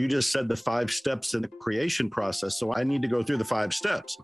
you just said the five steps in the creation process. So I need to go through the five steps.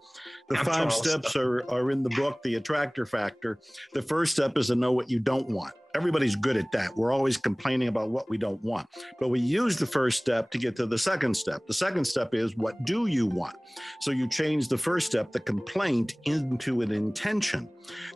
The I'm five Charles. steps are, are in the book, The Attractor Factor. The first step is to know what you don't want. Everybody's good at that. We're always complaining about what we don't want. But we use the first step to get to the second step. The second step is what do you want? So you change the first step, the complaint, into an intention.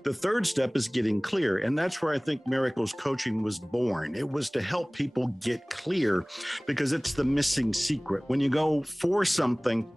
The third step is getting clear. And that's where I think Miracles Coaching was born. It was to help people get clear because it's the missing secret. When you go for something,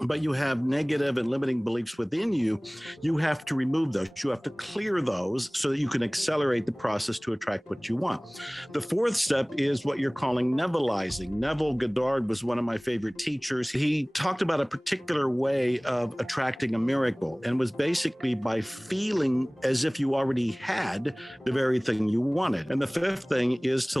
but you have negative and limiting beliefs within you, you have to remove those. You have to clear those so that you can accelerate the process to attract what you want. The fourth step is what you're calling Nevillizing. Neville Goddard was one of my favorite teachers. He talked about a particular way of attracting a miracle and was basically by feeling as if you already had the very thing you wanted. And the fifth thing is to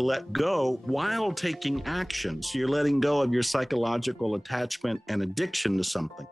let go while taking action. So you're letting go of your psychological attachment and addiction to something.